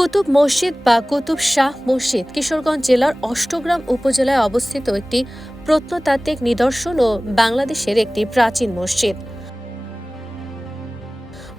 কুতুব মসজিদ বা কুতুব শাহ মসজিদ কিশোরগঞ্জ জেলার অষ্টগ্রাম উপজেলায় অবস্থিত একটি প্রত্নতাত্ত্বিক নিদর্শন ও বাংলাদেশের একটি প্রাচীন মসজিদ।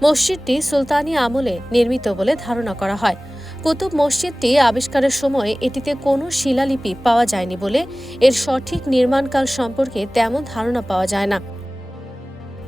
মসজিদটি সুলতানি আমলে নির্মিত বলে ধারণা করা হয়। কুতুব মসজিদটি আবিষ্কারের সময় এটিতে কোনো শিলালিপি পাওয়া যায়নি বলে এর সঠিক নির্মাণকাল সম্পর্কে তেমন ধারণা পাওয়া যায় না।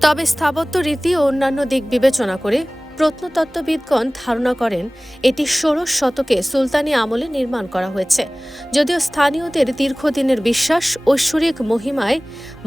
তবে স্থাপত্য রীতি ও অন্যান্য দিক বিবেচনা করে প্রত্নতত্ত্ববিদগণ ধারণা করেন, এটি ষোড়শ শতকে সুলতানি আমলে নির্মাণ করা হয়েছে। যদিও স্থানীয়দের দীর্ঘদিনের বিশ্বাস, ঐশ্বরিক মহিমায়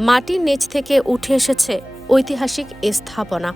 মাটির নিচ থেকে উঠে এসেছে ঐতিহাসিক এ স্থাপনা।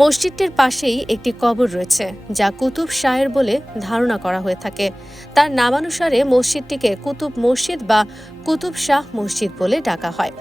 মসজিদটির পাশেই একটি কবর রয়েছে, যা কুতুব শাহের বলে ধারণা করা হয়ে থাকে। তার নামানুসারে মসজিদটিকে কুতুব মসজিদ বা কুতুব শাহ মসজিদ বলে ডাকা হয়।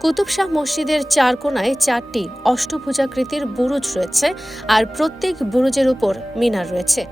কুতুব শাহ মসজিদের চার কোনায় চারটি অষ্টভুজাকৃতির বুরুজ রয়েছে আর প্রত্যেক বুরুজের উপর মিনার রয়েছে।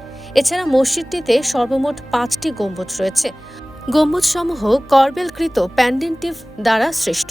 এছাড়া মসজিদটিতে সর্বমোট পাঁচটি গম্বুজ রয়েছে। গম্বুজসমূহ করবেলকৃত প্যান্ডেন্টিভ দ্বারা সৃষ্ট।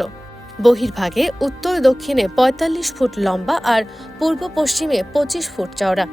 বহির্ভাগে উত্তর দক্ষিণে ৪৫ ফুট লম্বা আর পূর্ব পশ্চিমে পঁচিশ ফুট চওড়া।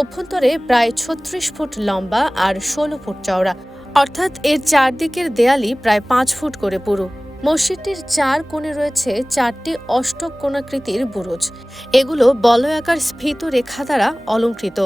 অভ্যন্তরে প্রায় ছত্রিশ ফুট লম্বা আর ষোলো ফুট চওড়া। অর্থাৎ এর চারদিকের দেয়ালি প্রায় পাঁচ ফুট করে পুরু। মসজিদটির চার কোণে রয়েছে চারটি অষ্টক কোণাকৃতির বুরুজ। এগুলো বলয়াকার স্ফীত রেখা দ্বারা অলঙ্কৃত।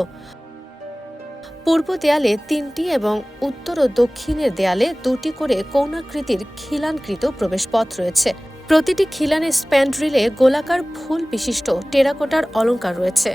পূর্ব দেয়ালে তিনটি এবং উত্তর ও দক্ষিণের দেয়ালে দুটি করে কৌণাকৃতির খিলানকৃত প্রবেশপথ রয়েছে। প্রতিটি খিলানের স্প্যান্ড্রিলে গোলাকার ফুল বিশিষ্ট টেরাকোটার অলঙ্কার রয়েছে,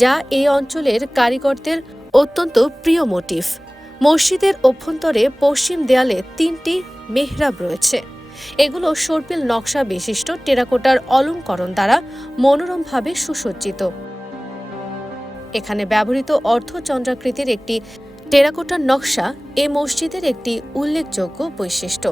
যা এই অঞ্চলের কারিগরদের অত্যন্ত প্রিয় মোটিভ মসজিদের অভ্যন্তরে পশ্চিম দেয়ালে তিনটি মেহরাব রয়েছে। এগুলো সর্পিল নকশা বিশিষ্ট টেরাকোটার অলঙ্করণ দ্বারা মনোরমভাবে সুসজ্জিত। এখানে ব্যবহৃত অর্ধচন্দ্রাকৃতির একটি টেরাকোটার নকশা এ মসজিদের একটি উল্লেখযোগ্য বৈশিষ্ট্য।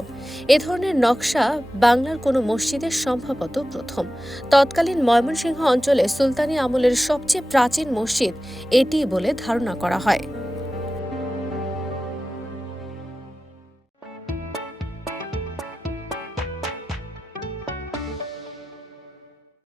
এ ধরনের নকশা বাংলার কোনো মসজিদের সম্ভবত প্রথম। তৎকালীন ময়মনসিংহ অঞ্চলে সুলতানি আমলের সবচেয়ে প্রাচীন মসজিদ এটি বলে ধারণা করা হয়।